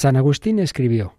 San Agustín escribió,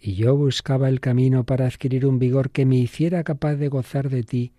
y yo buscaba el camino para adquirir un vigor que me hiciera capaz de gozar de ti,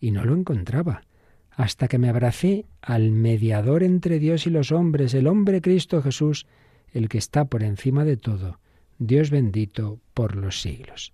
y no lo encontraba, hasta que me abracé al mediador entre Dios y los hombres, el hombre Cristo Jesús, el que está por encima de todo, Dios bendito por los siglos.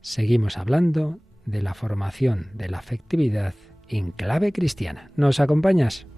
Seguimos hablando de la formación de la afectividad en clave cristiana. ¿Nos acompañas?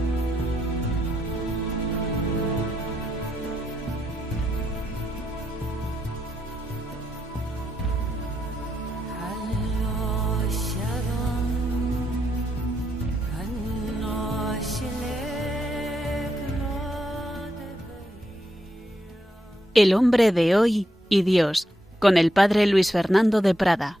El hombre de hoy y Dios, con el padre Luis Fernando de Prada.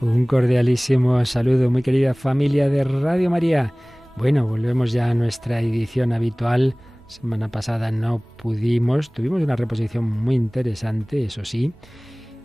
Un cordialísimo saludo, muy querida familia de Radio María. Bueno, volvemos ya a nuestra edición habitual. Semana pasada no pudimos, tuvimos una reposición muy interesante, eso sí.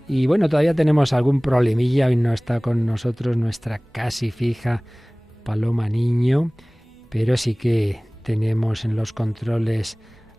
Y bueno, todavía tenemos algún problemilla, hoy no está con nosotros nuestra casi fija Paloma Niño, pero sí que tenemos en los controles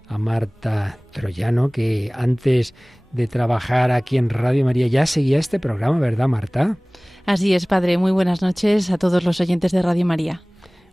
a Marta Troyano, que antes de trabajar aquí en Radio María ya seguía este programa, ¿verdad, Marta? Así es, padre. Muy buenas noches a todos los oyentes de Radio María.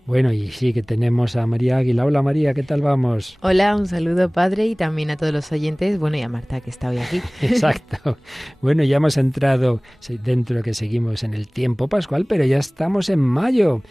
Bueno, y sí que tenemos a María Águila. Hola María, ¿qué tal vamos? Hola, un saludo padre y también a todos los oyentes. Bueno, y a Marta que está hoy aquí. Exacto. Bueno, ya hemos entrado dentro que seguimos en el tiempo pascual, pero ya estamos en mayo.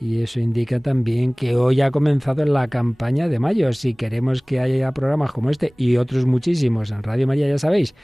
Y eso indica también que hoy ha comenzado la campaña de mayo. Si queremos que haya programas como este y otros muchísimos en Radio María, ya sabéis,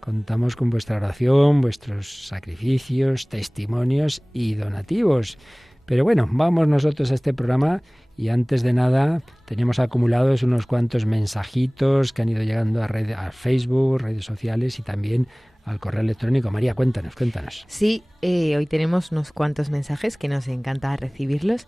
contamos con vuestra oración, vuestros sacrificios, testimonios y donativos. Pero bueno, vamos nosotros a este programa y antes de nada tenemos acumulados unos cuantos mensajitos que han ido llegando a, red, a Facebook, redes sociales y también al correo electrónico. María, cuéntanos, cuéntanos. Sí, eh, hoy tenemos unos cuantos mensajes que nos encanta recibirlos.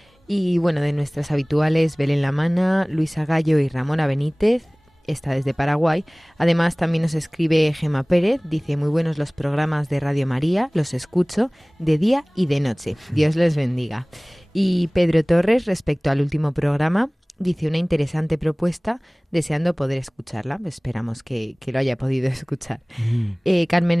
Y bueno, de nuestras habituales, Belén Lamana, Luisa Gallo y Ramona Benítez, está desde Paraguay. Además, también nos escribe Gema Pérez, dice muy buenos los programas de Radio María, los escucho de día y de noche. Dios les bendiga. Y Pedro Torres, respecto al último programa, dice una interesante propuesta, deseando poder escucharla. Esperamos que, lo haya podido escuchar. Mm. Eh, Carmen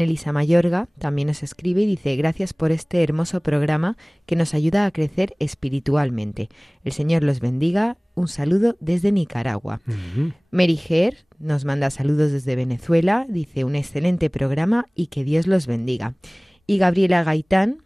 Elisa Mayorga también nos escribe y dice, gracias por este hermoso programa que nos ayuda a crecer espiritualmente. El Señor los bendiga. Un saludo desde Nicaragua. Mm-hmm. Mary Ger nos manda saludos desde Venezuela, dice un excelente programa y que Dios los bendiga. Y Gabriela Gaitán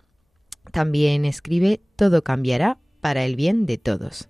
también escribe, todo cambiará para el bien de todos.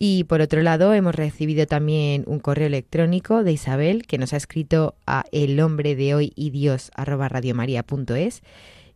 Y por otro lado, hemos recibido también un correo electrónico de Isabel que nos ha escrito a el hombre de hoy y Dios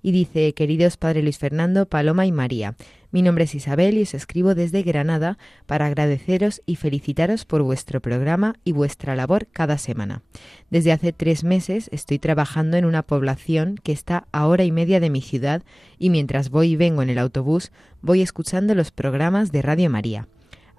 y dice, queridos Padre Luis Fernando, Paloma y María, mi nombre es Isabel y os escribo desde Granada para agradeceros y felicitaros por vuestro programa y vuestra labor cada semana. Desde hace tres meses estoy trabajando en una población que está a hora y media de mi ciudad y mientras voy y vengo en el autobús voy escuchando los programas de Radio María.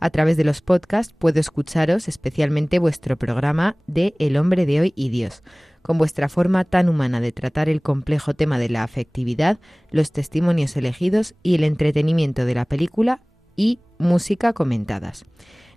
A través de los podcasts puedo escucharos especialmente vuestro programa de El hombre de hoy y Dios, con vuestra forma tan humana de tratar el complejo tema de la afectividad, los testimonios elegidos y el entretenimiento de la película y música comentadas.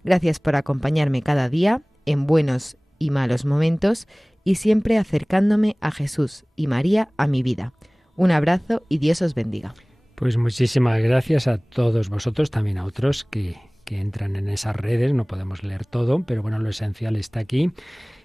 Gracias por acompañarme cada día en buenos y malos momentos y siempre acercándome a Jesús y María a mi vida. Un abrazo y Dios os bendiga. Pues muchísimas gracias a todos vosotros, también a otros que que entran en esas redes, no podemos leer todo, pero bueno, lo esencial está aquí.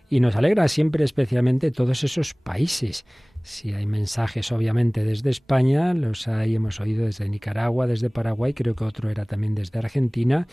Y nos alegra siempre especialmente todos esos países. Si hay mensajes, obviamente, desde España, los hay, hemos oído desde Nicaragua, desde Paraguay, creo que otro era también desde Argentina,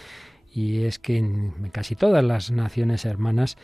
y es que en casi todas las naciones hermanas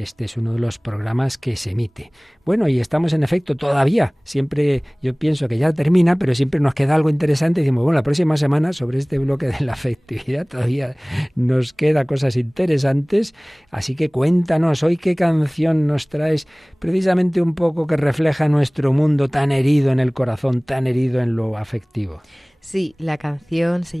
este es uno de los programas que se emite. Bueno, y estamos en efecto todavía. Siempre yo pienso que ya termina, pero siempre nos queda algo interesante. Decimos, bueno, la próxima semana sobre este bloque de la afectividad todavía nos queda cosas interesantes. Así que cuéntanos hoy qué canción nos traes precisamente un poco que refleja nuestro mundo tan herido en el corazón, tan herido en lo afectivo. Sí, la canción se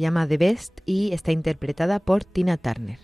llama The Best y está interpretada por Tina Turner.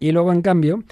Y luego, en cambio,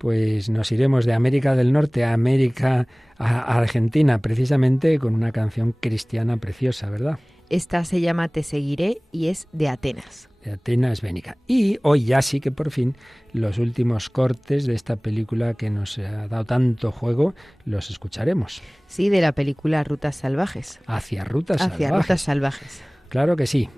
pues nos iremos de América del Norte a América, a Argentina, precisamente con una canción cristiana preciosa, ¿verdad? Esta se llama Te seguiré y es de Atenas. De Atenas Bénica. Y hoy ya sí que por fin los últimos cortes de esta película que nos ha dado tanto juego los escucharemos. Sí, de la película Rutas Salvajes. Hacia Rutas Hacia Salvajes. Rutas Salvajes. Claro que sí.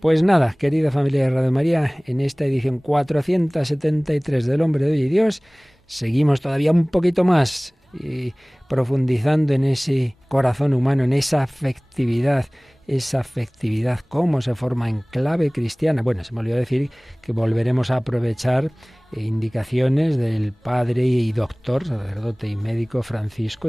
Pues nada, querida familia de Radio María, en esta edición 473 del Hombre de Hoy y Dios, seguimos todavía un poquito más y profundizando en ese corazón humano, en esa afectividad, esa afectividad, cómo se forma en clave cristiana. Bueno, se me olvidó decir que volveremos a aprovechar eh, indicaciones del padre y doctor, sacerdote y médico Francisco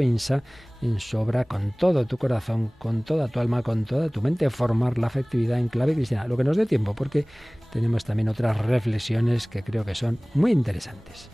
Insa en su obra Con todo tu corazón, con toda tu alma, con toda tu mente, formar la afectividad en clave cristiana. Lo que nos dé tiempo, porque tenemos también otras reflexiones que creo que son muy interesantes.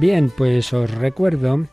Bien, pues os recuerdo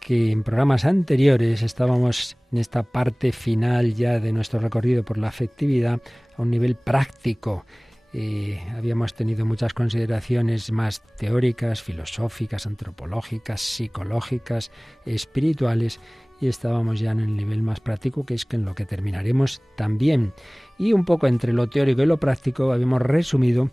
que en programas anteriores estábamos en esta parte final ya de nuestro recorrido por la afectividad a un nivel práctico. Eh, habíamos tenido muchas consideraciones más teóricas, filosóficas, antropológicas, psicológicas, espirituales y estábamos ya en el nivel más práctico que es en lo que terminaremos también. Y un poco entre lo teórico y lo práctico habíamos resumido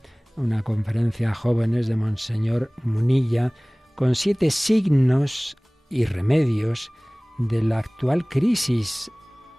una conferencia a jóvenes de Monseñor Munilla con siete signos y remedios de la actual crisis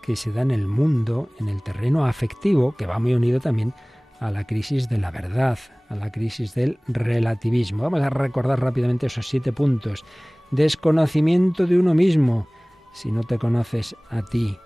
que se da en el mundo, en el terreno afectivo, que va muy unido también a la crisis de la verdad, a la crisis del relativismo. Vamos a recordar rápidamente esos siete puntos. Desconocimiento de uno mismo. Si no te conoces a ti,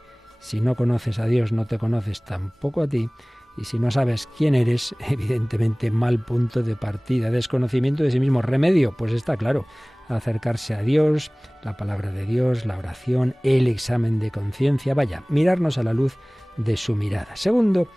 si no conoces a Dios, no te conoces tampoco a ti. Y si no sabes quién eres, evidentemente mal punto de partida. Desconocimiento de sí mismo. Remedio, pues está claro. Acercarse a Dios, la palabra de Dios, la oración, el examen de conciencia. Vaya, mirarnos a la luz de su mirada. Segundo,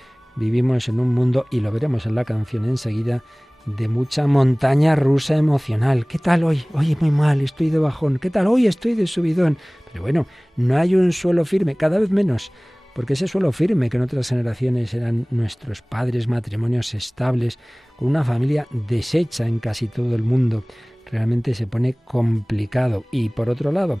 vivimos en un mundo, y lo veremos en la canción enseguida, de mucha montaña rusa emocional. ¿Qué tal hoy? Oye, muy mal, estoy de bajón. ¿Qué tal hoy? Estoy de subidón. Pero bueno, no hay un suelo firme, cada vez menos porque ese suelo firme que en otras generaciones eran nuestros padres, matrimonios estables, con una familia deshecha en casi todo el mundo, realmente se pone complicado. Y por otro lado,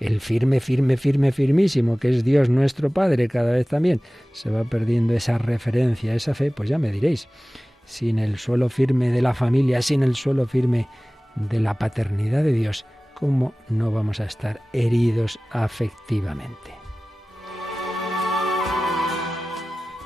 el firme, firme, firme, firmísimo, que es Dios nuestro Padre, cada vez también se va perdiendo esa referencia, esa fe, pues ya me diréis, sin el suelo firme de la familia, sin el suelo firme de la paternidad de Dios, ¿cómo no vamos a estar heridos afectivamente?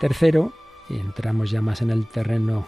Tercero, y entramos ya más en el terreno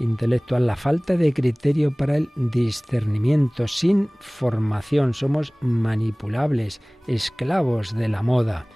intelectual, la falta de criterio para el discernimiento, sin formación, somos manipulables, esclavos de la moda.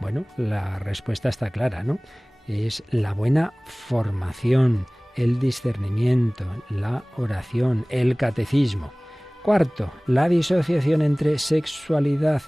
Bueno, la respuesta está clara, ¿no? Es la buena formación, el discernimiento, la oración, el catecismo. Cuarto, la disociación entre sexualidad,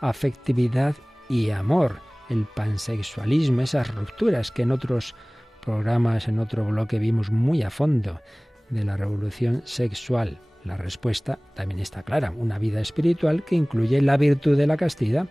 afectividad y amor el pansexualismo, esas rupturas que en otros programas, en otro bloque vimos muy a fondo de la revolución sexual. La respuesta también está clara, una vida espiritual que incluye la virtud de la castidad,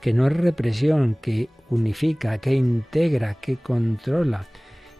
que no es represión, que unifica, que integra, que controla.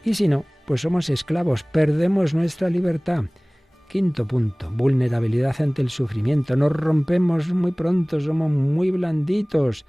Y si no, pues somos esclavos, perdemos nuestra libertad. Quinto punto, vulnerabilidad ante el sufrimiento. Nos rompemos muy pronto, somos muy blanditos.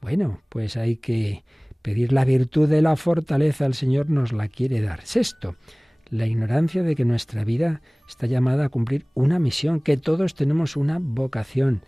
Bueno, pues hay que pedir la virtud de la fortaleza, el Señor nos la quiere dar. Sexto, la ignorancia de que nuestra vida está llamada a cumplir una misión, que todos tenemos una vocación.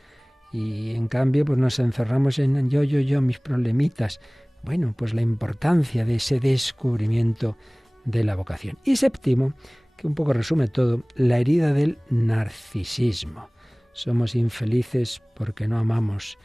Y en cambio, pues nos encerramos en yo, yo, yo, mis problemitas. Bueno, pues la importancia de ese descubrimiento de la vocación. Y séptimo, que un poco resume todo, la herida del narcisismo. Somos infelices porque no amamos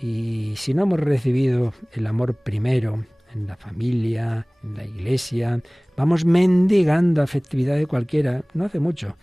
y si no hemos recibido el amor primero en la familia, en la iglesia, vamos mendigando afectividad de cualquiera. No hace mucho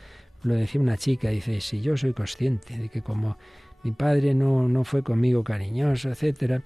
lo decía una chica, dice, si yo soy consciente de que como mi padre no, no fue conmigo cariñoso, etcétera,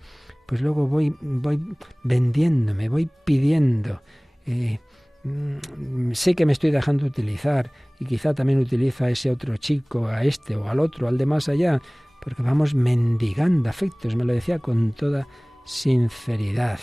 pues luego voy, voy vendiéndome, voy pidiendo. Eh, mm, sé que me estoy dejando utilizar y quizá también utilizo a ese otro chico, a este o al otro, al de más allá, porque vamos mendigando afectos, me lo decía con toda sinceridad.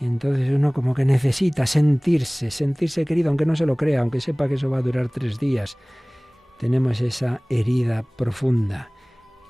Entonces uno como que necesita sentirse, sentirse querido, aunque no se lo crea, aunque sepa que eso va a durar tres días. Tenemos esa herida profunda.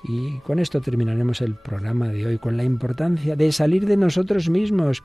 Y con esto terminaremos el programa de hoy, con la importancia de salir de nosotros mismos,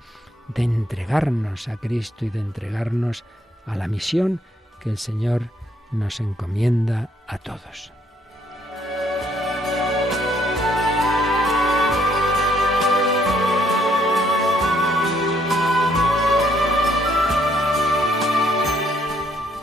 de entregarnos a Cristo y de entregarnos a la misión que el Señor nos encomienda a todos.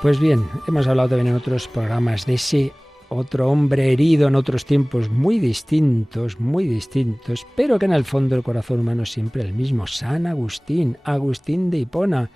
Pues bien, hemos hablado también en otros programas de ese otro hombre herido en otros tiempos muy distintos, muy distintos, pero que en el fondo el corazón humano es siempre el mismo. San Agustín, Agustín de Hipona,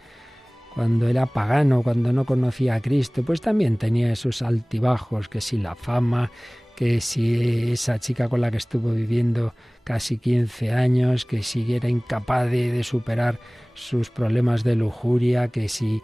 cuando era pagano, cuando no conocía a Cristo, pues también tenía esos altibajos, que si la fama, que si esa chica con la que estuvo viviendo casi 15 años, que si era incapaz de, de superar sus problemas de lujuria, que si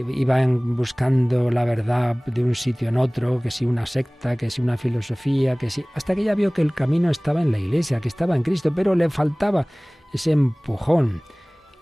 iban buscando la verdad de un sitio en otro, que si una secta, que si una filosofía, que si hasta que ella vio que el camino estaba en la iglesia, que estaba en Cristo, pero le faltaba ese empujón.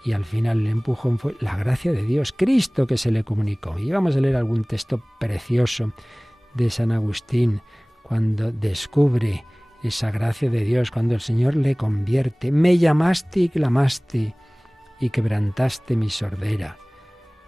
Y al final el empujón fue la gracia de Dios, Cristo que se le comunicó. Y vamos a leer algún texto precioso de San Agustín cuando descubre esa gracia de Dios, cuando el Señor le convierte. Me llamaste y clamaste y quebrantaste mi sordera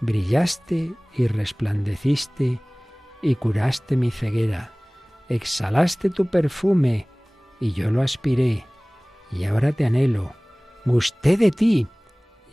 brillaste y resplandeciste y curaste mi ceguera, exhalaste tu perfume y yo lo aspiré, y ahora te anhelo, gusté de ti,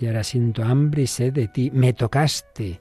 y ahora siento hambre y sed de ti, me tocaste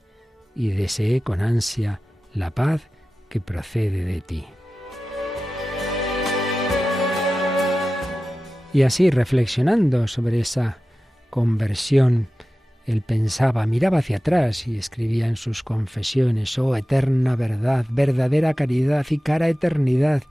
y deseé con ansia la paz que procede de ti. Y así, reflexionando sobre esa conversión él pensaba, miraba hacia atrás y escribía en sus confesiones, oh eterna verdad, verdadera caridad y cara eternidad,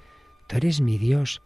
tú eres mi Dios,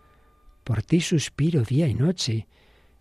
por ti suspiro día y noche.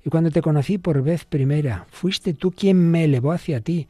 Y cuando te conocí por vez primera, fuiste tú quien me elevó hacia ti,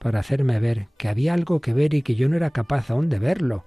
para hacerme ver que había algo que ver y que yo no era capaz aún de verlo.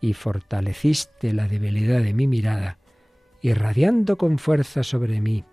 Y fortaleciste la debilidad de mi mirada, irradiando con fuerza sobre mí,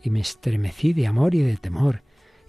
y me estremecí de amor y de temor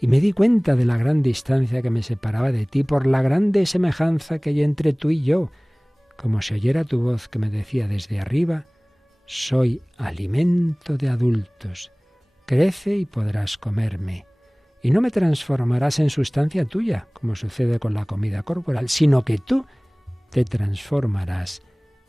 y me di cuenta de la gran distancia que me separaba de ti por la grande semejanza que hay entre tú y yo, como si oyera tu voz que me decía desde arriba, soy alimento de adultos, crece y podrás comerme, y no me transformarás en sustancia tuya, como sucede con la comida corporal, sino que tú te transformarás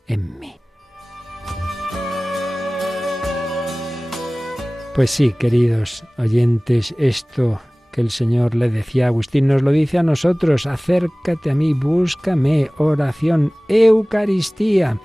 en mí. Pues sí, queridos oyentes, esto el Señor le decía a Agustín, nos lo dice a nosotros, acércate a mí, búscame, oración, Eucaristía.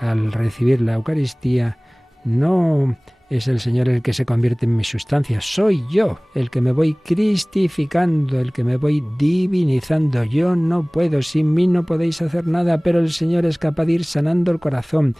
Al recibir la Eucaristía, no es el Señor el que se convierte en mi sustancia, soy yo el que me voy cristificando, el que me voy divinizando. Yo no puedo, sin mí no podéis hacer nada, pero el Señor es capaz de ir sanando el corazón.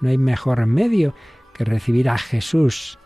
No hay mejor medio que recibir a Jesús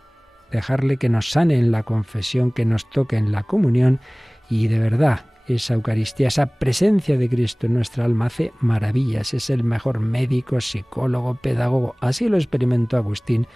dejarle que nos sane en la confesión, que nos toque en la comunión y de verdad esa Eucaristía, esa presencia de Cristo en nuestra alma hace maravillas, es el mejor médico, psicólogo, pedagogo. Así lo experimentó Agustín,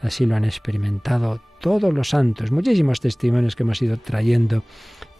así lo han experimentado todos los santos. Muchísimos testimonios que hemos ido trayendo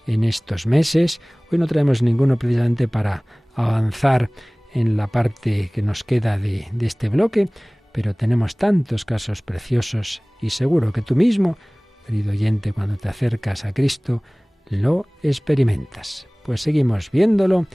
en estos meses. Hoy no traemos ninguno precisamente para avanzar en la parte que nos queda de, de este bloque, pero tenemos tantos casos preciosos y seguro que tú mismo, querido oyente, cuando te acercas a Cristo, lo experimentas. Pues seguimos viéndolo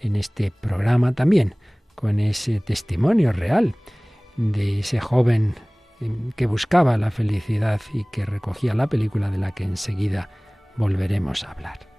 en este programa también, con ese testimonio real de ese joven que buscaba la felicidad y que recogía la película de la que enseguida volveremos a hablar.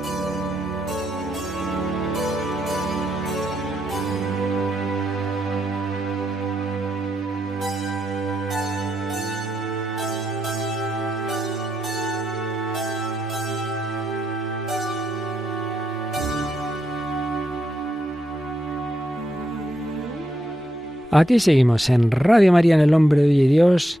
Aquí seguimos en Radio María en el Hombre de Dios.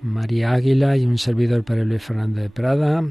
María Águila y un servidor para Luis Fernando de Prada.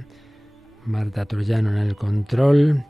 Marta Troyano en el control.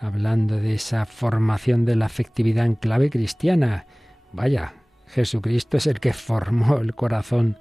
Hablando de esa formación de la afectividad en clave cristiana. Vaya, Jesucristo es el que formó el corazón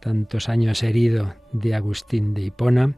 tantos años herido de Agustín de Hipona.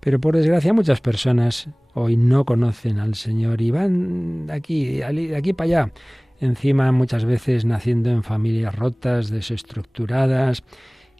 Pero por desgracia muchas personas hoy no conocen al Señor y van de aquí, de aquí para allá encima muchas veces naciendo en familias rotas, desestructuradas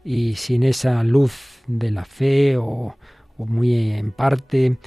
y sin esa luz de la fe o, muy en parte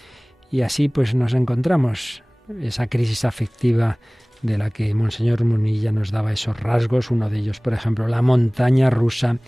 y así pues nos encontramos esa crisis afectiva de la que Monseñor Munilla nos daba esos rasgos, uno de ellos, por ejemplo, la montaña rusa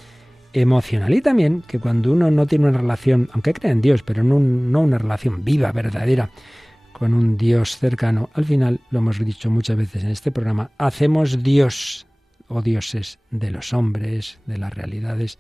emocional. Y también que cuando uno no tiene una relación, aunque cree en Dios, pero no, no una relación viva, verdadera, con un Dios cercano, al final, lo hemos dicho muchas veces en este programa, hacemos Dios o dioses de los hombres, de las realidades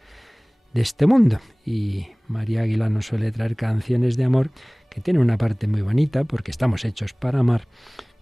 de este mundo. Y María Águila nos suele traer canciones de amor que tienen una parte muy bonita porque estamos hechos para amar,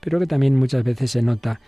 pero que también muchas veces se nota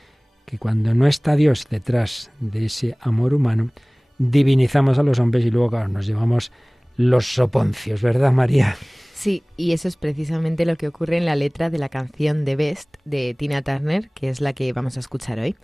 que cuando no está Dios detrás de ese amor humano, divinizamos a los hombres y luego nos llevamos los soponcios, ¿verdad María? Sí, y eso es precisamente lo que ocurre en la letra de la canción The Best de Tina Turner, que es la que vamos a escuchar hoy.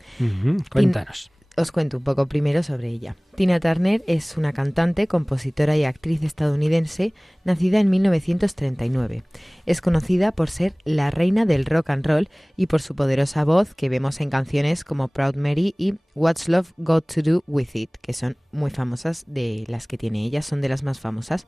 Cuéntanos. os cuento un poco primero sobre ella. Tina Turner es una cantante, compositora y actriz estadounidense nacida en 1939. Es conocida por ser la reina del rock and roll y por su poderosa voz que vemos en canciones como Proud Mary y What's Love Got to Do With It, que son muy famosas de las que tiene ella, son de las más famosas.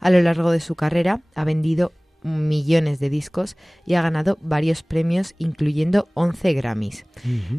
A lo largo de su carrera ha vendido millones de discos y ha ganado varios premios, incluyendo 11 Grammys.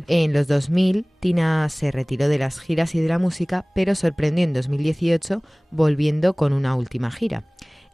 En los 2000, Tina se retiró de las giras y de la música, pero sorprendió en 2018 volviendo con una última gira.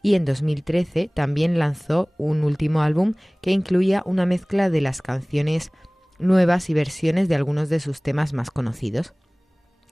Y en 2013 también lanzó un último álbum que incluía una mezcla de las canciones nuevas y versiones de algunos de sus temas más conocidos.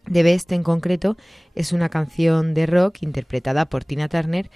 The Best en concreto es una canción de rock interpretada por Tina Turner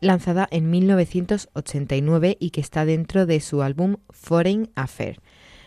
lanzada en 1989 y que está dentro de su álbum Foreign Affair.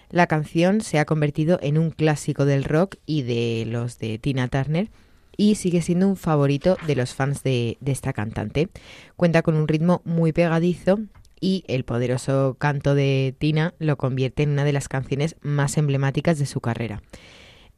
La canción se ha convertido en un clásico del rock y de los de Tina Turner y sigue siendo un favorito de los fans de, de esta cantante. Cuenta con un ritmo muy pegadizo y el poderoso canto de Tina lo convierte en una de las canciones más emblemáticas de su carrera.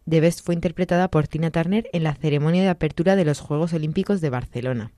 The Best fue interpretada por Tina Turner en la ceremonia de apertura de los Juegos Olímpicos de Barcelona.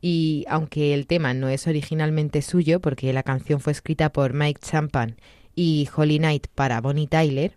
Y aunque el tema no es originalmente suyo, porque la canción fue escrita por Mike Champan y Holly Knight para Bonnie Tyler,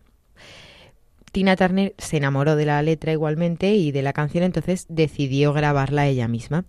Tina Turner se enamoró de la letra igualmente y de la canción, entonces decidió grabarla ella misma.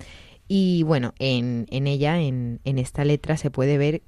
Y bueno, en, en ella, en, en esta letra, se puede ver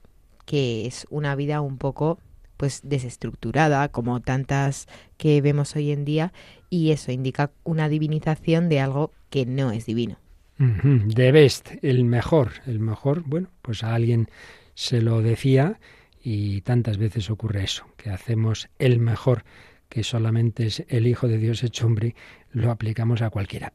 que es una vida un poco pues desestructurada como tantas que vemos hoy en día y eso indica una divinización de algo que no es divino. The best, el mejor, el mejor, bueno, pues a alguien se lo decía y tantas veces ocurre eso, que hacemos el mejor, que solamente es el Hijo de Dios hecho hombre, lo aplicamos a cualquiera.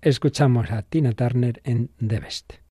Escuchamos a Tina Turner en The Best.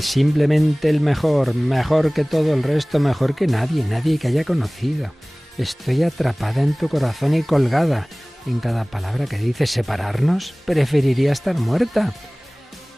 Simplemente el mejor, mejor que todo el resto, mejor que nadie, nadie que haya conocido. Estoy atrapada en tu corazón y colgada en cada palabra que dices. ¿Separarnos? Preferiría estar muerta.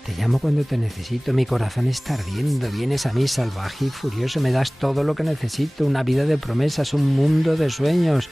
Te llamo cuando te necesito, mi corazón está ardiendo, vienes a mí salvaje y furioso, me das todo lo que necesito, una vida de promesas, un mundo de sueños.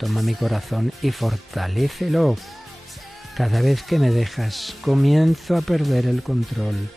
Toma mi corazón y fortalécelo. Cada vez que me dejas, comienzo a perder el control.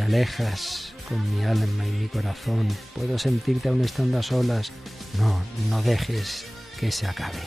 Alejas con mi alma y mi corazón. Puedo sentirte aún estando a solas. No, no dejes que se acabe.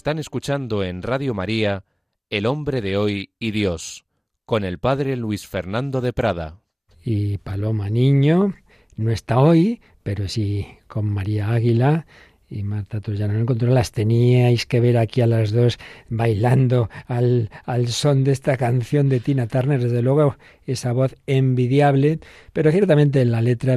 Están escuchando en Radio María El hombre de hoy y Dios, con el padre Luis Fernando de Prada. Y Paloma Niño no está hoy, pero sí con María Águila y Marta ya no encontró, las teníais que ver aquí a las dos bailando al, al, son de esta canción de Tina Turner, desde luego esa voz envidiable, pero ciertamente en la letra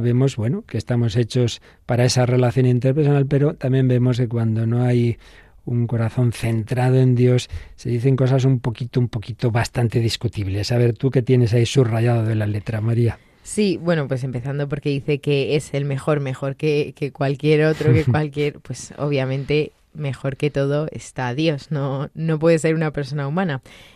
vemos, bueno, que estamos hechos para esa relación interpersonal, pero también vemos que cuando no hay un corazón centrado en Dios, se dicen cosas un poquito, un poquito bastante discutibles. A ver, tú qué tienes ahí subrayado de la letra, María. Sí, bueno, pues empezando porque dice que es el mejor, mejor que, que cualquier otro, que cualquier, pues obviamente mejor que todo está Dios, no, no puede ser una persona humana.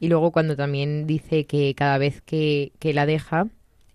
Y luego cuando también dice que cada vez que, que la deja,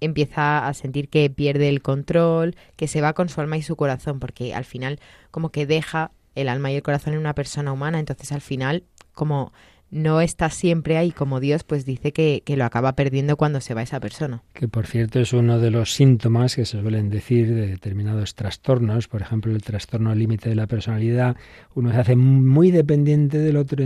empieza a sentir que pierde el control, que se va con su alma y su corazón, porque al final como que deja el alma y el corazón en una persona humana, entonces al final, como no está siempre ahí como Dios, pues dice que, que, lo acaba perdiendo cuando se va esa persona. Que por cierto es uno de los síntomas que se suelen decir de determinados trastornos, por ejemplo el trastorno límite de la personalidad, uno se hace muy dependiente del otro y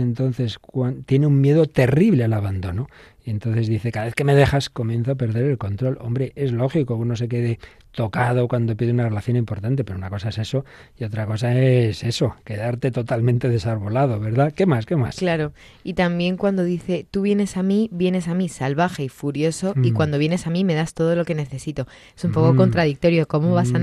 entonces tiene un miedo terrible al abandono. Y entonces dice, cada vez que me dejas comienzo a perder el control. Hombre, es lógico que uno se quede tocado cuando pide una relación importante, pero una cosa es eso y otra cosa es eso, quedarte totalmente desarbolado, ¿verdad? ¿Qué más? ¿Qué más? Claro, y también cuando dice, tú vienes a mí, vienes a mí salvaje y furioso, y mm. cuando vienes a mí me das todo lo que necesito. Es un poco mm. contradictorio, ¿cómo vas a mm.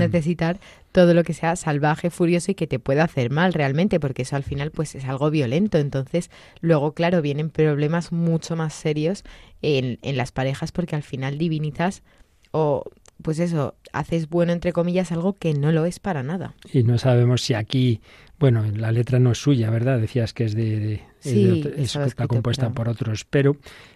necesitar todo lo que sea salvaje, furioso y que te pueda hacer mal realmente, porque eso al final pues es algo violento. Entonces, luego, claro, vienen problemas mucho más serios en, en las parejas porque al final divinizas o pues eso, haces bueno entre comillas algo que no lo es para nada. Y no sabemos si aquí, bueno, la letra no es suya, ¿verdad? Decías que es de, sí, está compuesta por otros, pero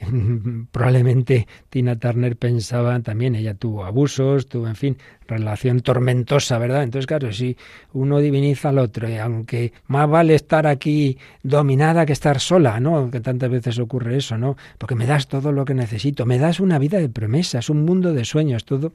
probablemente Tina Turner pensaba también, ella tuvo abusos, tuvo, en fin, relación tormentosa, ¿verdad? Entonces, claro, si uno diviniza al otro, y aunque más vale estar aquí dominada que estar sola, ¿no? Que tantas veces ocurre eso, ¿no? Porque me das todo lo que necesito, me das una vida de promesas, un mundo de sueños, todo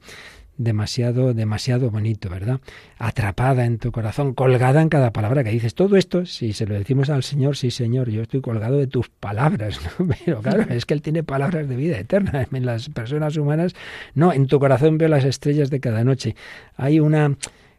demasiado, demasiado bonito, ¿verdad? Atrapada en tu corazón, colgada en cada palabra que dices. Todo esto, si se lo decimos al Señor, sí, Señor, yo estoy colgado de tus palabras, ¿no? Pero claro, es que Él tiene palabras de vida eterna. En las personas humanas, no, en tu corazón veo las estrellas de cada noche. Hay una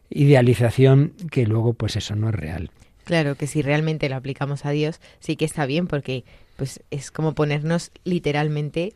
idealización que luego, pues eso no es real. Claro, que si realmente lo aplicamos a Dios, sí que está bien, porque pues es como ponernos literalmente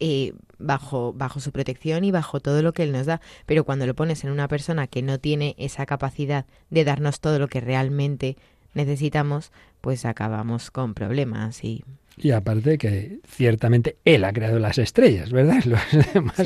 eh, bajo, bajo su protección y bajo todo lo que Él nos da. Pero cuando lo pones en una persona que no tiene esa capacidad de darnos todo lo que realmente necesitamos, pues acabamos con problemas y Y aparte que ciertamente él ha creado las estrellas, ¿verdad? Los demás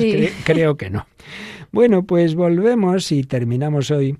creo que no. Bueno, pues volvemos y terminamos hoy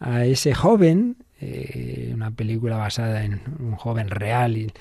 a ese joven, eh, una película basada en un joven real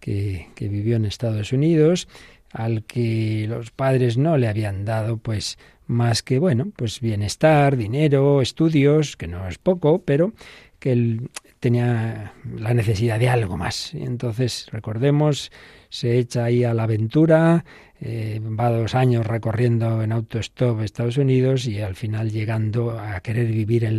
que, que vivió en Estados Unidos, al que los padres no le habían dado pues más que bueno, pues bienestar, dinero, estudios, que no es poco, pero que él tenía la necesidad de algo más. Y entonces, recordemos, se echa ahí a la aventura, eh, va dos años recorriendo en autostop Estados Unidos y al final llegando a querer vivir en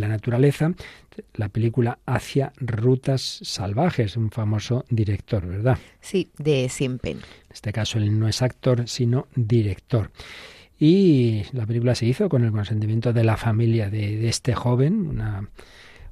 la naturaleza. La película Hacia Rutas Salvajes, un famoso director, ¿verdad? Sí, de Siempen. En este caso él no es actor, sino director. Y la película se hizo con el consentimiento de la familia de, este joven, una,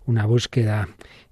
una búsqueda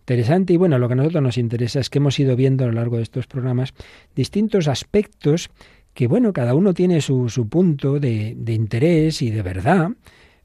interesante. Y bueno, lo que a nosotros nos interesa es que hemos ido viendo a lo largo de estos programas distintos aspectos que, bueno, cada uno tiene su, su punto de, de, interés y de verdad,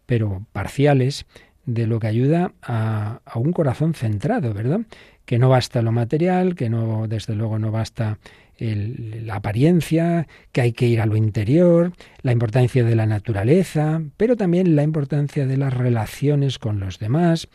pero parciales, de lo que ayuda a, a un corazón centrado, ¿verdad? Que no basta lo material, que no, desde luego, no basta la apariencia, que hay que ir a lo interior, la importancia de la naturaleza, pero también la importancia de las relaciones con los demás.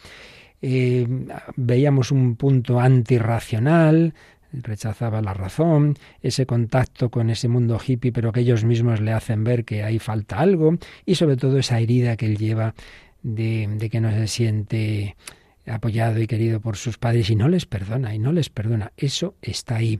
Eh, veíamos un punto antirracional, rechazaba la razón, ese contacto con ese mundo hippie, pero que ellos mismos le hacen ver que ahí falta algo, y sobre todo esa herida que él lleva de, que no se siente apoyado y querido por sus padres y no les perdona y no les perdona. Eso está ahí.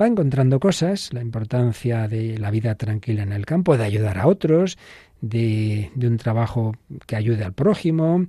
Va encontrando cosas, la importancia de la vida tranquila en el campo, de ayudar a otros, de, de un trabajo que ayude al prójimo,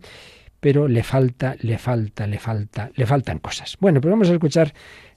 pero le falta, le falta, le falta, le faltan cosas. Bueno, pues vamos a escuchar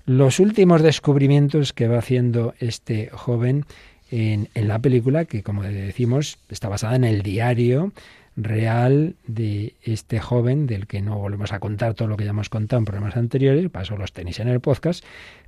los últimos descubrimientos que va haciendo este joven en, en la película, que como decimos, está basada en el diario real de este joven, del que no volvemos a contar todo lo que ya hemos contado en programas anteriores, paso los tenéis en el podcast,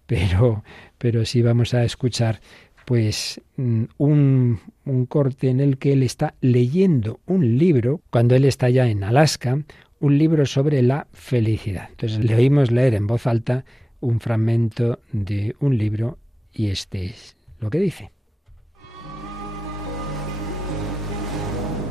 pero, pero sí vamos a escuchar pues mm, un, un corte en el que él está leyendo un libro, cuando él está ya en Alaska, un libro sobre la felicidad. Entonces le oímos leer en voz alta un fragmento de un libro y este es lo que dice.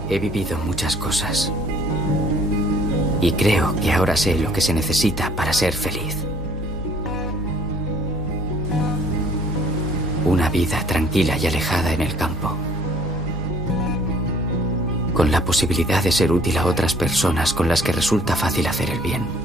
He vivido muchas cosas. Y creo que ahora sé lo que se necesita para ser feliz. Una vida tranquila y alejada en el campo. Con la posibilidad de ser útil a otras personas con las que resulta fácil hacer el bien.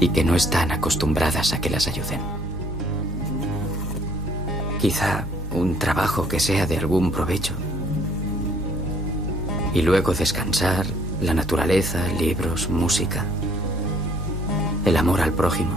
Y que no están acostumbradas a que las ayuden. Quizá un trabajo que sea de algún provecho y luego descansar, la naturaleza, libros, música, el amor al prójimo.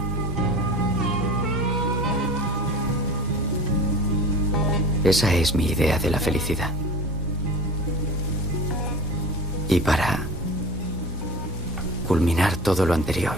Esa es mi idea de la felicidad. Y para culminar todo lo anterior,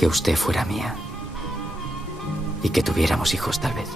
que usted fuera mía y que tuviéramos hijos tal vez.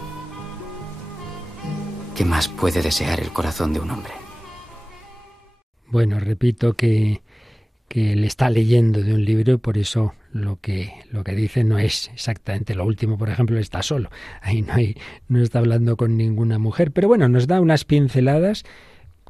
¿Qué más puede desear el corazón de un hombre? Bueno, repito que, que le está leyendo de un libro y por eso lo que, lo que dice no es exactamente lo último. Por ejemplo, está solo. Ahí no, hay, no está hablando con ninguna mujer. Pero bueno, nos da unas pinceladas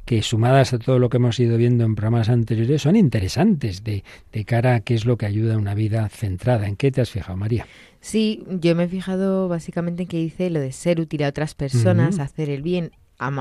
que sumadas a todo lo que hemos ido viendo en programas anteriores son interesantes de, de cara a qué es lo que ayuda a una vida centrada. ¿En qué te has fijado, María? Sí, yo me he fijado básicamente en que dice lo de ser útil a otras personas, hacer el bien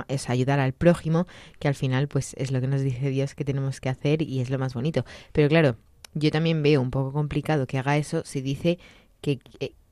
es ayudar al prójimo, que al final pues es lo que nos dice Dios que tenemos que hacer y es lo más bonito. Pero claro, yo también veo un poco complicado que haga eso si dice que,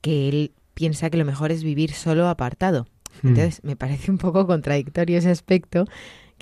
que él piensa que lo mejor es vivir solo apartado. Hmm. Entonces, me parece un poco contradictorio ese aspecto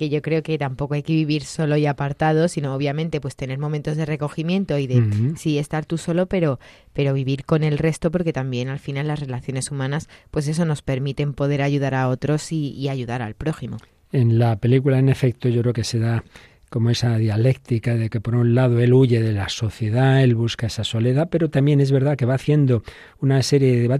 que yo creo que tampoco hay que vivir solo y apartado, sino obviamente pues tener momentos de recogimiento y de sí estar tú solo, pero pero vivir con el resto porque también al final las relaciones humanas pues eso nos permiten poder ayudar a otros y, y ayudar al prójimo. En la película, en efecto, yo creo que se da como esa dialéctica de que por un lado él huye de la sociedad, él busca esa soledad, pero también es verdad que va haciendo una serie, va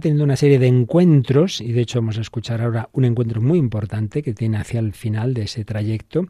teniendo una serie de encuentros, y de hecho vamos a escuchar ahora un encuentro muy importante que tiene hacia el final de ese trayecto,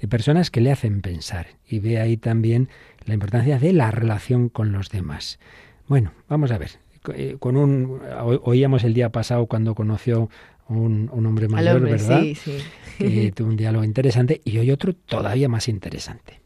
de personas que le hacen pensar, y ve ahí también la importancia de la relación con los demás. Bueno, vamos a ver, eh, con un oíamos el día pasado cuando conoció un, un hombre mayor, ¿verdad? Sí, sí. Que tuvo un diálogo interesante y hoy otro todavía más interesante.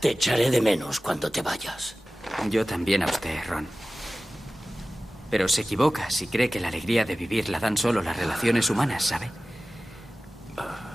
Te echaré de menos cuando te vayas. Yo también a usted, Ron. Pero se equivoca si cree que la alegría de vivir la dan solo las relaciones humanas, ¿sabe?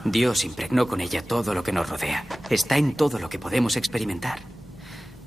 Dios impregnó con ella todo lo que nos rodea. Está en todo lo que podemos experimentar.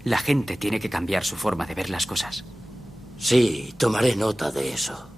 La gente tiene que cambiar su forma de ver las cosas. Sí, tomaré nota de eso.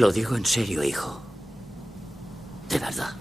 Lo digo en serio, hijo. De verdad.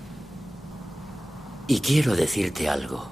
Y quiero decirte algo.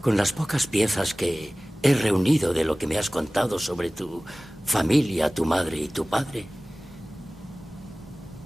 Con las pocas piezas que he reunido de lo que me has contado sobre tu familia, tu madre y tu padre,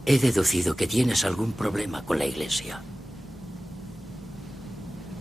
he deducido que tienes algún problema con la iglesia.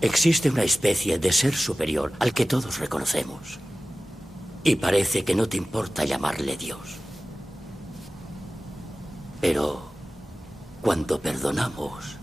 Existe una especie de ser superior al que todos reconocemos. Y parece que no te importa llamarle Dios. Pero cuando perdonamos,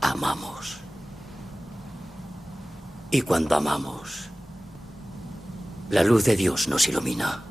amamos. Y cuando amamos, la luz de Dios nos ilumina.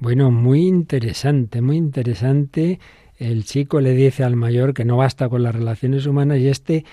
Bueno, muy interesante, muy interesante el chico le dice al mayor que no basta con las relaciones humanas y este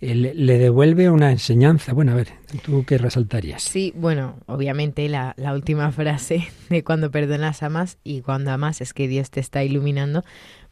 le devuelve una enseñanza. Bueno, a ver, ¿tú qué resaltarías? Sí, bueno, obviamente la, la, última frase de cuando perdonas amas y cuando amas es que Dios te está iluminando,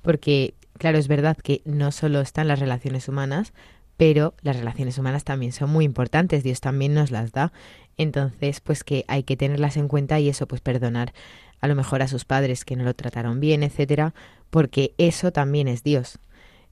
porque claro, es verdad que no solo están las relaciones humanas, pero las relaciones humanas también son muy importantes, Dios también nos las da. Entonces, pues que hay que tenerlas en cuenta y eso, pues perdonar a lo mejor a sus padres que no lo trataron bien, etcétera, porque eso también es Dios.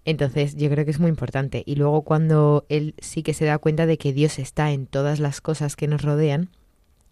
Entonces yo creo que es muy importante. Y luego cuando él sí que se da cuenta de que Dios está en todas las cosas que nos rodean,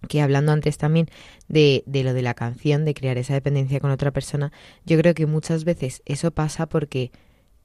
que hablando antes también de, de, lo de la canción, de crear esa dependencia con otra persona, yo creo que muchas veces eso pasa porque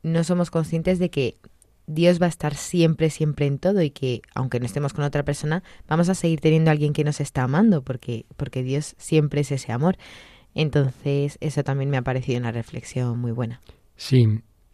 no somos conscientes de que Dios va a estar siempre, siempre en todo y que aunque no estemos con otra persona, vamos a seguir teniendo a alguien que nos está amando porque, porque Dios siempre es ese amor. Entonces, eso también me ha parecido una reflexión muy buena. Sí,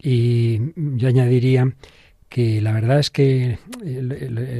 y yo añadiría que la verdad es que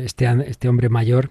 este, este hombre mayor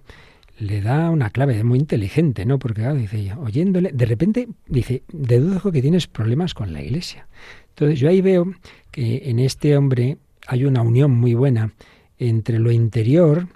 le da una clave muy inteligente, ¿no? Porque dice, oyéndole, de repente dice, deduzco que tienes problemas con la iglesia. Entonces yo ahí veo que en este hombre hay una unión muy buena entre lo interior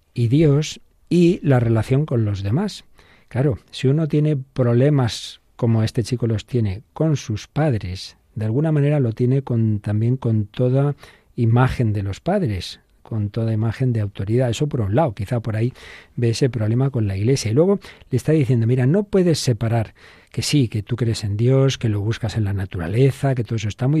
y Dios y la relación con los demás. Claro, si uno tiene problemas como este chico los tiene con sus padres, de alguna manera lo tiene con, también con toda imagen de los padres, con toda imagen de autoridad. Eso por un lado, quizá por ahí ve ese problema con la iglesia. Y luego le está diciendo, mira, no puedes separar que sí, que tú crees en Dios, que lo buscas en la naturaleza, que todo eso está muy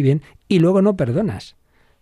bien, y luego no perdonas.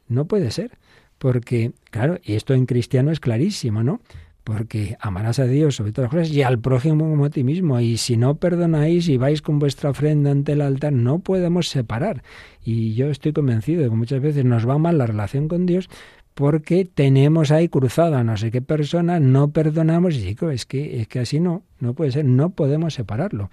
No puede ser. Porque, claro, y esto en cristiano es clarísimo, ¿no? Porque amarás a Dios sobre todas las cosas y al prójimo como a ti mismo. Y si no perdonáis y vais con vuestra ofrenda ante el altar, no podemos separar. Y yo estoy convencido de que muchas veces nos va mal la relación con Dios porque tenemos ahí cruzada no sé qué persona, no perdonamos y digo, es que, es que así no, no puede ser, no podemos separarlo.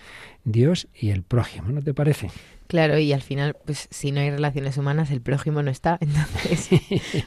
Dios y el prójimo, ¿no te parece? Claro, y al final, pues si no hay relaciones humanas, el prójimo no está. Entonces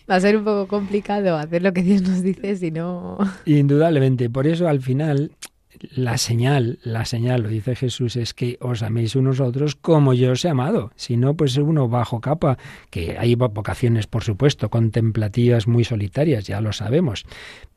va a ser un poco complicado hacer lo que Dios nos dice si no. Indudablemente. Por eso al final la señal, la señal, lo dice Jesús, es que os améis unos a otros como yo os he amado. Si no, pues uno bajo capa, que hay vocaciones, por supuesto, contemplativas muy solitarias, ya lo sabemos.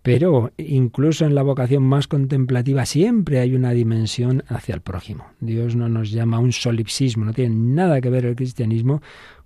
Pero incluso en la vocación más contemplativa siempre hay una dimensión hacia el prójimo. Dios no nos llama a un solipsismo, no tiene nada que ver el cristianismo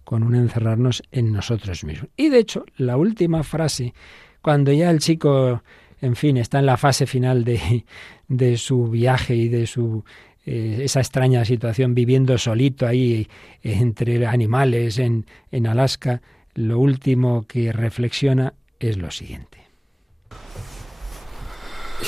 con un encerrarnos en nosotros mismos. Y de hecho, la última frase, cuando ya el chico en fin, está en la fase final de, su viaje y de su eh, esa extraña situación viviendo solito ahí entre animales en, Alaska, lo último que reflexiona es lo siguiente.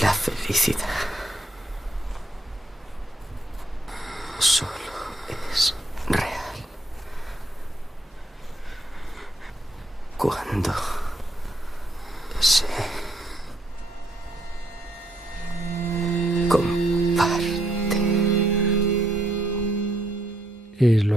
La felicidad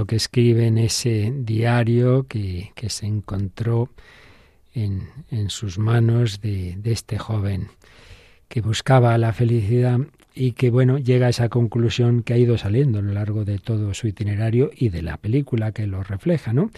lo que escribe en ese diario que, se encontró en, sus manos de, de este joven que buscaba la felicidad y que bueno llega a esa conclusión que ha ido saliendo a lo largo de todo su itinerario y de la película que lo refleja, ¿no?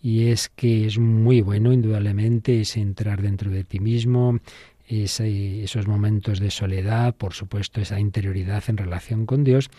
Y es que es muy bueno, indudablemente, es entrar dentro de ti mismo, esos momentos de soledad, por supuesto, esa interioridad en relación con Dios,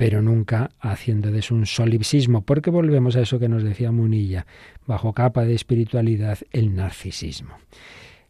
pero nunca haciendo de eso un solipsismo, porque volvemos a eso que nos decía Munilla, bajo capa de espiritualidad, el narcisismo.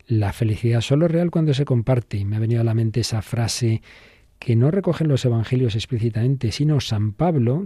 La felicidad solo es real cuando se comparte, y me ha venido a la mente esa frase que no recogen los evangelios explícitamente, sino San Pablo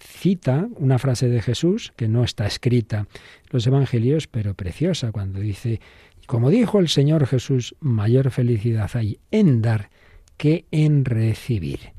cita una frase de Jesús que no está escrita en los evangelios, pero preciosa, cuando dice, como dijo el Señor Jesús, mayor felicidad hay en dar que en recibir.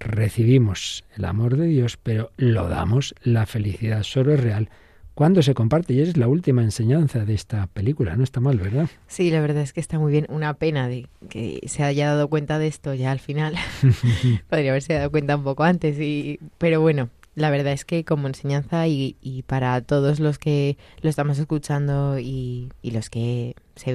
Recibimos el amor de Dios, pero lo damos, la felicidad solo es real cuando se comparte. Y es la última enseñanza de esta película. No está mal, ¿verdad? Sí, la verdad es que está muy bien. Una pena de que se haya dado cuenta de esto ya al final. Podría haberse dado cuenta un poco antes. Y... Pero bueno, la verdad es que como enseñanza y, para todos los que lo estamos escuchando y, los que se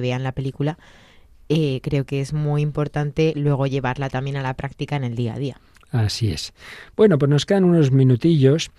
vean la película, eh, creo que es muy importante luego llevarla también a la práctica en el día a día. Así es. Bueno, pues nos quedan unos minutillos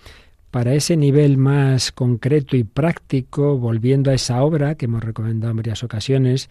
para ese nivel más concreto y práctico, volviendo a esa obra que hemos recomendado en varias ocasiones,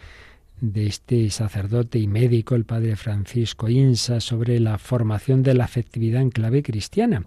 de este sacerdote y médico, el padre Francisco Insa, sobre la formación de la afectividad en clave cristiana.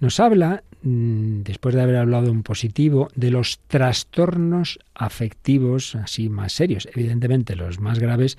Nos habla, mm, después de haber hablado en positivo, de los trastornos afectivos así más serios. Evidentemente, los más graves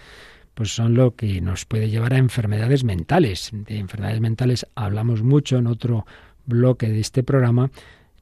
pues son lo que nos puede llevar a enfermedades mentales. De enfermedades mentales hablamos mucho en otro bloque de este programa,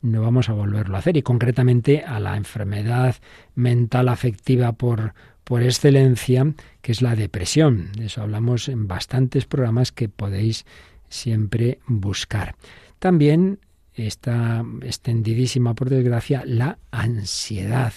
no vamos a volverlo a hacer. Y concretamente a la enfermedad mental afectiva por, por excelencia, que es la depresión. De eso hablamos en bastantes programas que podéis siempre buscar. También está extendidísima, por desgracia, la ansiedad,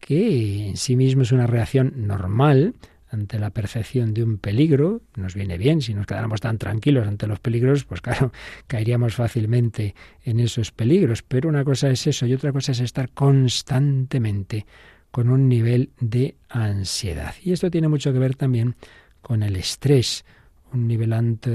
que en sí mismo es una reacción normal ante la percepción de un peligro, nos viene bien, si nos quedáramos tan tranquilos ante los peligros, pues claro, caeríamos fácilmente en esos peligros, pero una cosa es eso y otra cosa es estar constantemente con un nivel de ansiedad. Y esto tiene mucho que ver también con el estrés, un nivel alto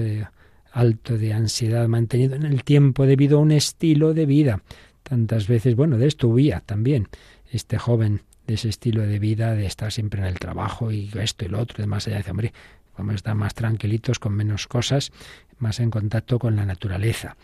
de, ansiedad mantenido en el tiempo debido a un estilo de vida. Tantas veces, bueno, de esto huía también este joven de ese estilo de vida, de estar siempre en el trabajo y esto y lo otro, y demás allá, dice, hombre, vamos a estar más tranquilitos, con menos cosas, más en contacto con la naturaleza.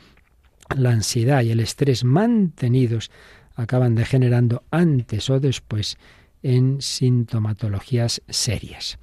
La ansiedad y el estrés mantenidos acaban degenerando antes o después en sintomatologías serias.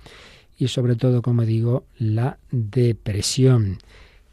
Y sobre todo, como digo, la depresión,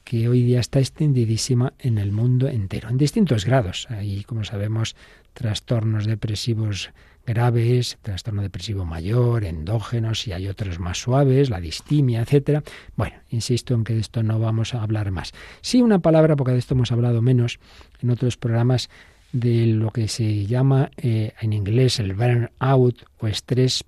que hoy día está extendidísima en el mundo entero, en distintos grados. Hay, como sabemos, trastornos depresivos graves, trastorno depresivo mayor, endógenos y hay otros más suaves, la distimia, etcétera. Bueno, insisto en que de esto no vamos a hablar más. Sí una palabra, porque de esto hemos hablado menos en otros programas, de lo que se llama eh, en inglés el burnout o estrés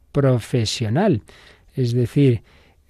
profesional. Es decir,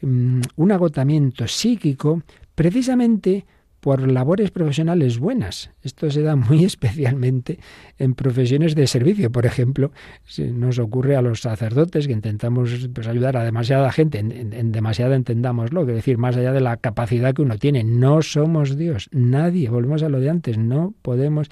mm, un agotamiento psíquico precisamente por labores profesionales buenas. Esto se da muy especialmente en profesiones de servicio. Por ejemplo, nos ocurre a los sacerdotes que intentamos pues, ayudar a demasiada gente, en, demasiado entendámoslo, es decir, más allá de la capacidad que uno tiene. No somos Dios, nadie, volvemos a lo de antes, no podemos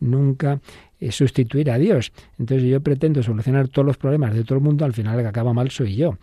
nunca sustituir a Dios. Entonces yo pretendo solucionar todos los problemas de todo el mundo, al final el que acaba mal soy yo.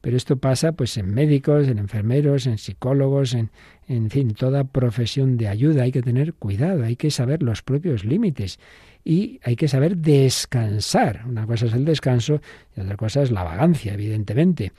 Pero esto pasa pues en médicos, en enfermeros, en psicólogos, en, en fin, toda profesión de ayuda. Hay que tener cuidado, hay que saber los propios límites y hay que saber descansar. Una cosa es el descanso y otra cosa es la vagancia, evidentemente.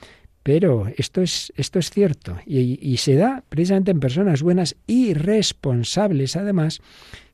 Pero esto es, esto es cierto y, y se da precisamente en personas buenas y responsables, además,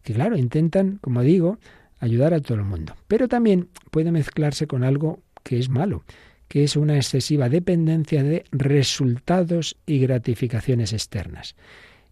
que claro, intentan, como digo, ayudar a todo el mundo. Pero también puede mezclarse con algo que es malo, que es una excesiva dependencia de resultados y gratificaciones externas.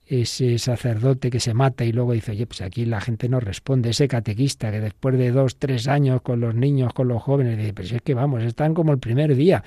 Ese sacerdote que se mata y luego dice, oye, pues aquí la gente no responde. Ese catequista que después de dos, tres años con los niños, con los jóvenes, dice, pues es que vamos, están como el primer día.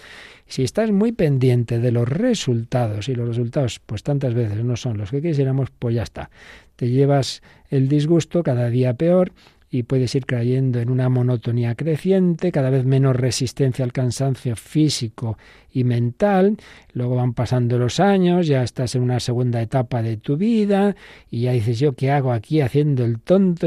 Si estás muy pendiente de los resultados y los resultados, pues tantas veces no son los que quisiéramos, pues ya está. Te llevas el disgusto cada día peor y puedes ir cayendo en una monotonía creciente, cada vez menos resistencia al cansancio físico y mental, luego van pasando los años, ya estás en una segunda etapa de tu vida y ya dices yo qué hago aquí haciendo el tonto,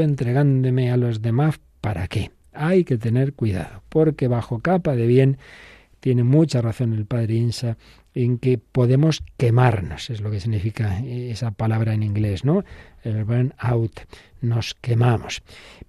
entregándome a los demás, ¿para qué? Hay que tener cuidado, porque bajo capa de bien tiene mucha razón el padre Insa en que podemos quemarnos, es lo que significa esa palabra en inglés, ¿no? El burn out, nos quemamos.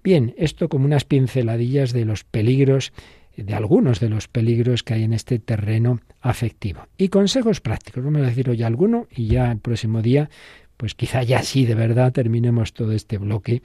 Bien, esto como unas pinceladillas de los peligros, de algunos de los peligros que hay en este terreno afectivo. Y consejos prácticos, vamos a decir hoy alguno y ya el próximo día, pues quizá ya sí de verdad terminemos todo este bloque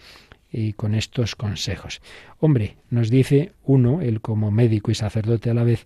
y con estos consejos. Hombre, nos dice uno, él como médico y sacerdote a la vez,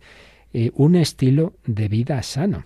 eh, un estilo de vida sano.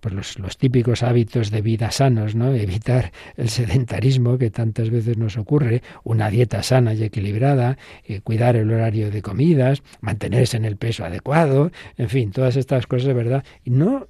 Pues los, típicos hábitos de vida sanos, ¿no? Evitar el sedentarismo que tantas veces nos ocurre, una dieta sana y equilibrada, eh, cuidar el horario de comidas, mantenerse en el peso adecuado, en fin, todas estas cosas, ¿verdad? No,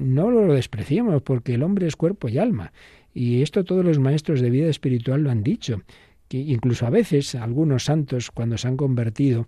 no lo despreciemos, porque el hombre es cuerpo y alma. Y esto todos los maestros de vida espiritual lo han dicho que incluso a veces algunos santos cuando se han convertido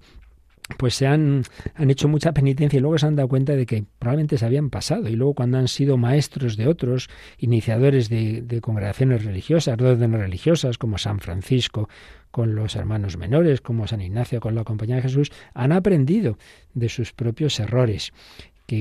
pues se han, han, hecho mucha penitencia y luego se han dado cuenta de que probablemente se habían pasado. Y luego cuando han sido maestros de otros, iniciadores de, de congregaciones religiosas, de órdenes religiosas, como San Francisco con los hermanos menores, como San Ignacio con la Compañía de Jesús, han aprendido de sus propios errores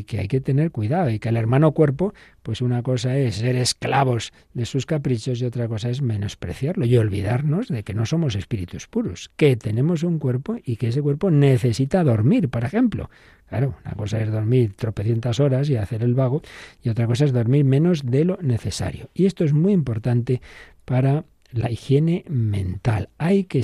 que, hay que tener cuidado y que el hermano cuerpo, pues una cosa es ser esclavos de sus caprichos y otra cosa es menospreciarlo y olvidarnos de que no somos espíritus puros, que tenemos un cuerpo y que ese cuerpo necesita dormir, por ejemplo. Claro, una cosa es dormir tropecientas horas y hacer el vago y otra cosa es dormir menos de lo necesario. Y esto es muy importante para la higiene mental. Hay que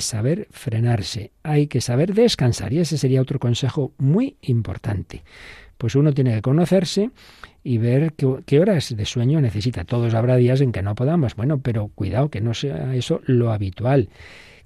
saber frenarse, hay que saber descansar y ese sería otro consejo muy importante pues uno tiene que conocerse y ver qué, horas de sueño necesita. Todos habrá días en que no podamos, bueno, pero cuidado que no sea eso lo habitual.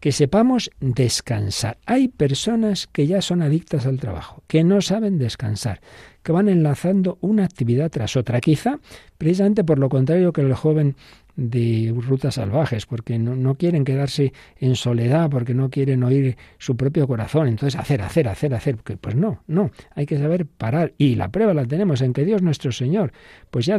Que sepamos descansar. Hay personas que ya son adictas al trabajo, que no saben descansar, que van enlazando una actividad tras otra. Quizá precisamente por lo contrario que el joven de rutas salvajes, porque no, quieren quedarse en soledad, porque no quieren oír su propio corazón. Entonces, hacer, hacer, hacer, hacer. Pues no, no, hay que saber parar. Y la prueba la tenemos en que Dios nuestro Señor, pues ya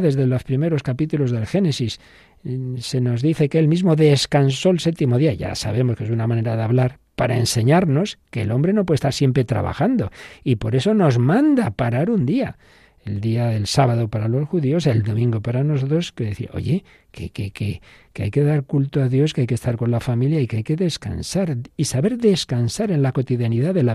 desde los primeros capítulos del Génesis, mm, se nos dice que él mismo descansó el séptimo día. Ya sabemos que es una manera de hablar para enseñarnos que el hombre no puede estar siempre trabajando. Y por eso nos manda parar un día el día del sábado para los judíos, el domingo para nosotros, que decía, oye, que, que, que, que hay que dar culto a Dios, que hay que estar con la familia y que hay que descansar y saber descansar en la cotidianidad de la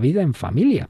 vida en familia.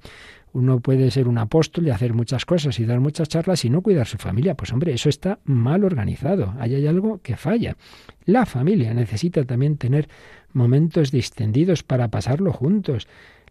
Uno puede ser un apóstol y hacer muchas cosas y dar muchas charlas y no cuidar su familia. Pues hombre, eso está mal organizado. Ahí hay algo que falla. La familia necesita también tener momentos distendidos para pasarlo juntos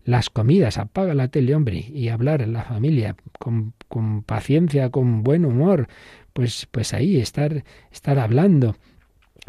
las comidas, apaga la tele, hombre, y hablar en la familia con, con paciencia, con buen humor, pues, pues ahí estar, estar hablando.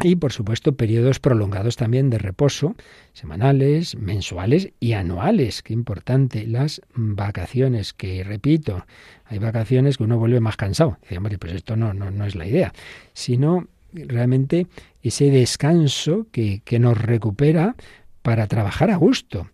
Y por supuesto periodos prolongados también de reposo, semanales, mensuales y anuales. Qué importante. Las vacaciones, que repito, hay vacaciones que uno vuelve más cansado. Dice, hombre, pues esto no, no, no es la idea. Sino realmente ese descanso que, que nos recupera para trabajar a gusto.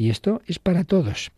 Y esto es para todos.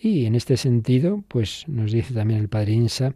Y en este sentido, pues nos dice también el Padre Insa,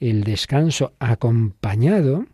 el descanso acompañado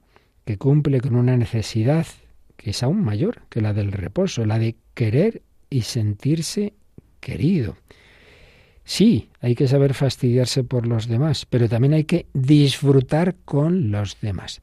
que cumple con una necesidad que es aún mayor que la del reposo, la de querer y sentirse querido. Sí, hay que saber fastidiarse por los demás, pero también hay que disfrutar con los demás.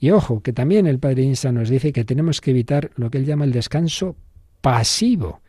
Y ojo, que también el Padre Insa nos dice que tenemos que evitar lo que él llama el descanso pasivo,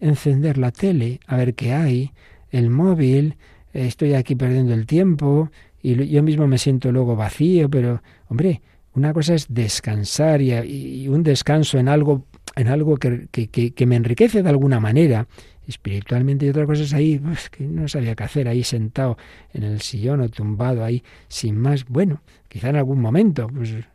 encender la tele, a ver qué hay, el móvil, estoy aquí perdiendo el tiempo y yo mismo me siento luego vacío, pero hombre, una cosa es descansar y, un descanso en algo, en algo que, que, me enriquece de alguna manera espiritualmente y otra cosa es ahí pues, que no sabía qué hacer ahí sentado en el sillón o tumbado ahí sin más bueno quizá en algún momento pues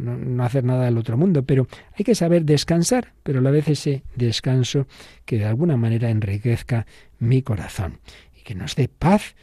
no, hacer nada del otro mundo, pero hay que saber descansar, pero a la vez ese descanso que de alguna manera enriquezca mi corazón y que nos dé paz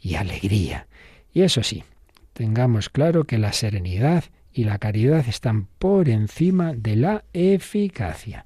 y alegría. Y eso sí, tengamos claro que la serenidad y la caridad están por encima de la eficacia,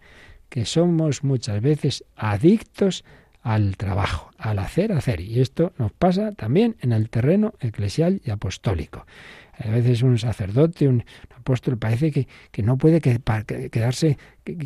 que somos muchas veces adictos al trabajo, al hacer, hacer. Y esto nos pasa también en el terreno eclesial y apostólico. A veces un sacerdote, un apóstol, parece que, que no puede quedarse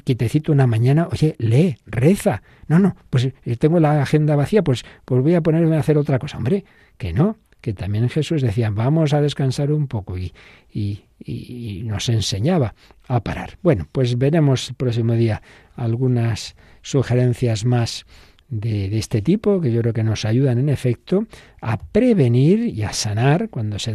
quitecito una mañana, oye, lee, reza. No, no, pues eh, tengo la agenda vacía, pues, pues voy a ponerme a hacer otra cosa. Hombre, que no, que también Jesús decía, vamos a descansar un poco y, y, nos enseñaba a parar. Bueno, pues veremos el próximo día algunas sugerencias más de, de, este tipo que yo creo que nos ayudan en efecto a prevenir y a sanar cuando se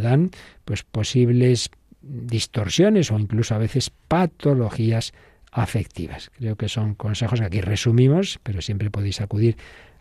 dan pues posibles distorsiones o incluso a veces patologías afectivas. Creo que son consejos que aquí resumimos, pero siempre podéis acudir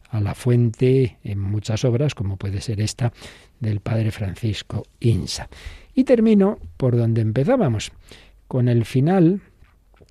a la fuente en muchas obras, como puede ser esta del padre Francisco Insa. Y termino por donde empezábamos, con el final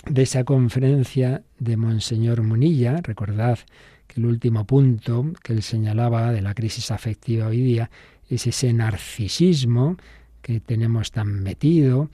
de esa conferencia de Monseñor Munilla. Recordad que el último punto que él señalaba de la crisis afectiva hoy día es ese narcisismo que tenemos tan metido,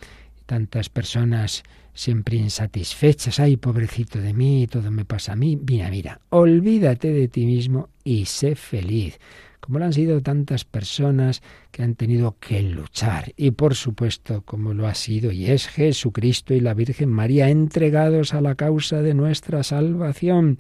tantas personas siempre insatisfechas, ay, pobrecito de mí, todo me pasa a mí. Mira, mira, olvídate de ti mismo y sé feliz como lo han sido tantas personas que han tenido que luchar. Y por supuesto, como lo ha sido y es Jesucristo y la Virgen María entregados a la causa de nuestra salvación,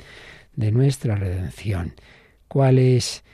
de nuestra redención. ¿Cuál es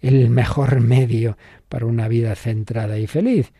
el mejor medio para una vida centrada y feliz?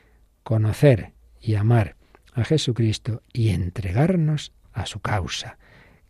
Conocer y amar a Jesucristo y entregarnos a su causa,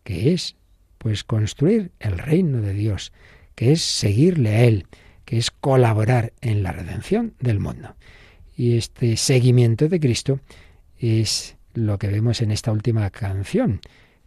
que es pues construir el reino de Dios, que es seguirle a Él, que es colaborar en la redención del mundo. Y este seguimiento de Cristo es lo que vemos en esta última canción,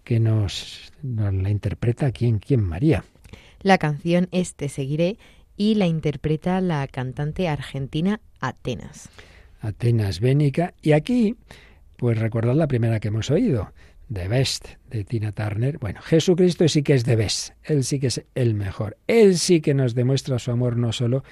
que nos, la interpreta aquí quién María. La canción es Te seguiré y la interpreta la cantante argentina Atenas. Atenas Bénica. Y aquí, pues recordad la primera que hemos oído, The Best de Tina Turner. Bueno, Jesucristo sí que es The Best, Él sí que es el mejor. Él sí que nos demuestra su amor no solo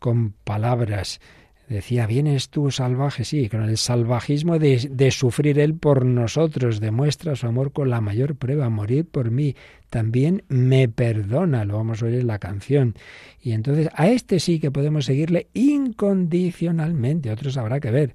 con palabras. Decía, vienes tú salvaje, sí, con el salvajismo de, de sufrir Él por nosotros, demuestra su amor con la mayor prueba, morir por mí. También me perdona, lo vamos a oír en la canción. Y entonces a este sí que podemos seguirle incondicionalmente, otros habrá que ver.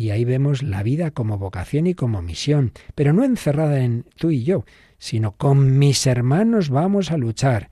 Y ahí vemos la vida como vocación y como misión, pero no encerrada en tú y yo, sino con mis hermanos vamos a luchar.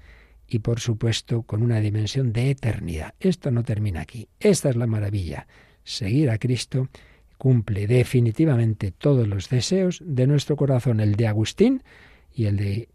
Y por supuesto con una dimensión de eternidad. Esto no termina aquí. Esta es la maravilla. Seguir a Cristo cumple definitivamente todos los deseos de nuestro corazón, el de Agustín y el de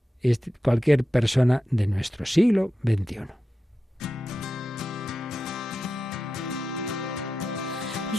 cualquier persona de nuestro siglo XXI.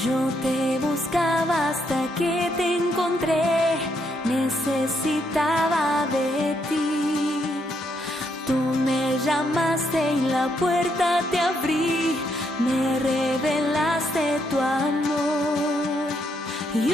Yo te buscaba hasta que te encontré, necesitaba de ti. Tú me llamaste y la puerta te abrí, me revelaste tu amor. Y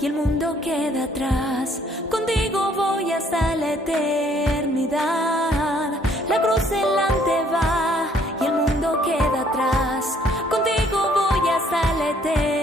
y el mundo queda atrás. Contigo voy hasta la eternidad. La cruz delante va y el mundo queda atrás. Contigo voy hasta la eternidad.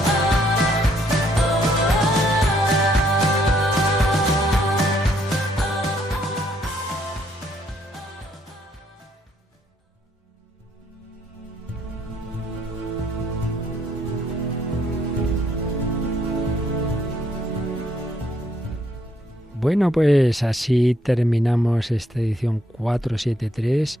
Bueno, pues así terminamos esta edición 473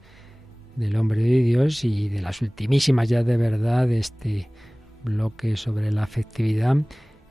del Hombre de Dios y de las ultimísimas ya de verdad de este bloque sobre la afectividad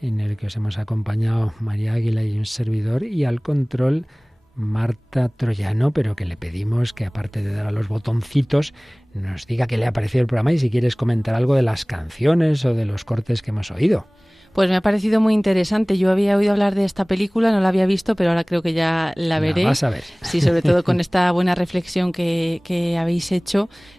en el que os hemos acompañado María Águila y un servidor y al control Marta Troyano, pero que le pedimos que aparte de dar a los botoncitos nos diga qué le ha parecido el programa y si quieres comentar algo de las canciones o de los cortes que hemos oído. Pues me ha parecido muy interesante. Yo había oído hablar de esta película, no la había visto, pero ahora creo que ya la veré. vas a ver. Sí, sobre todo con esta buena reflexión que, que habéis hecho.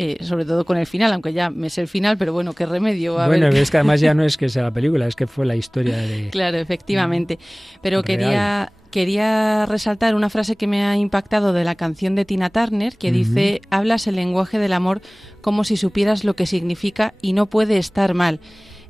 Eh, sobre todo con el final, aunque ya me sé el final, pero bueno, qué remedio. bueno, es que además ya no es que sea la película, es que fue la historia de... Claro, efectivamente. Pero quería, quería resaltar una frase que me ha impactado de la canción de Tina Turner, que dice, hablas el lenguaje del amor como si supieras lo que significa y no puede estar mal.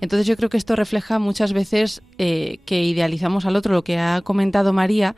Entonces yo creo que esto refleja muchas veces eh, que idealizamos al otro, lo que ha comentado María,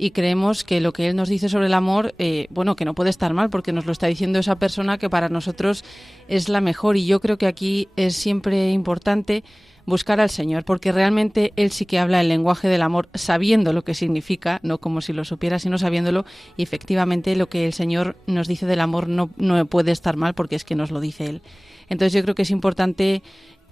y creemos que lo que él nos dice sobre el amor, eh, bueno, que no puede estar mal, porque nos lo está diciendo esa persona que para nosotros es la mejor. Y yo creo que aquí es siempre importante buscar al Señor, porque realmente Él sí que habla el lenguaje del amor sabiendo lo que significa, no como si lo supiera, sino sabiéndolo, y efectivamente lo que el Señor nos dice del amor no, no puede estar mal porque es que nos lo dice Él. Entonces yo creo que es importante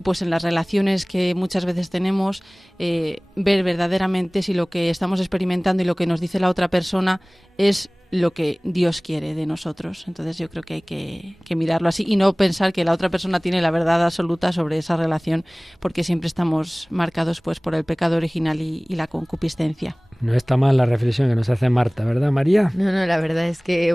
pues en las relaciones que muchas veces tenemos, eh, ver verdaderamente si lo que estamos experimentando y lo que nos dice la otra persona es lo que Dios quiere de nosotros. Entonces yo creo que hay que, mirarlo así y no pensar que la otra persona tiene la verdad absoluta sobre esa relación, porque siempre estamos marcados pues por el pecado original y, y la concupiscencia. No está mal la reflexión que nos hace Marta, ¿verdad, María? No, no, la verdad es que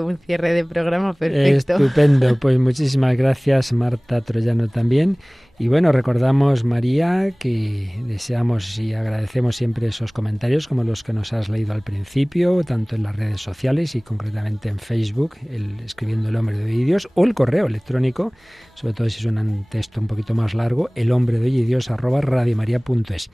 un cierre de programa perfecto. Estupendo, pues muchísimas gracias, Marta Troyano también. Y bueno, recordamos, María, que deseamos y agradecemos siempre esos comentarios como los que nos has leído al principio, tanto en las redes sociales y concretamente en Facebook, el, escribiendo el hombre de Dios, o el correo electrónico, sobre todo si es un texto un poquito más largo, el hombre de radiomaria.es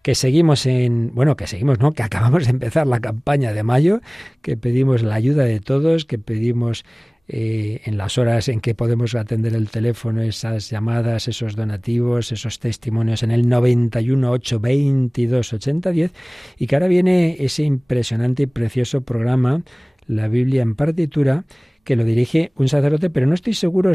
que seguimos en, bueno, que seguimos, ¿no? Que acabamos de empezar la campaña de mayo, que pedimos la ayuda de todos, que pedimos eh, en las horas en que podemos atender el teléfono, esas llamadas, esos donativos, esos testimonios en el 91 8 22 80 10 y que ahora viene ese impresionante y precioso programa, la Biblia en partitura, que lo dirige un sacerdote, pero no estoy seguro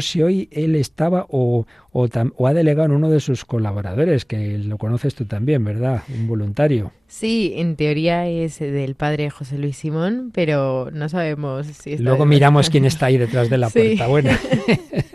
si hoy él estaba o, o, ha delegado en uno de sus colaboradores, que lo conoces tú también, ¿verdad? Un voluntario. Sí, en teoría es del padre José Luis Simón, pero no sabemos si Luego miramos quién está ahí detrás de la puerta. Bueno.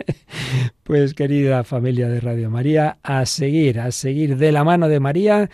pues querida familia de Radio María, a seguir, a seguir de la mano de María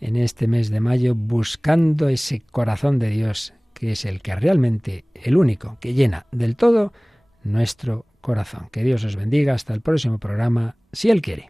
en este mes de mayo buscando ese corazón de Dios que es el que realmente, el único que llena del todo nuestro corazón. Que Dios os bendiga. Hasta el próximo programa, si Él quiere.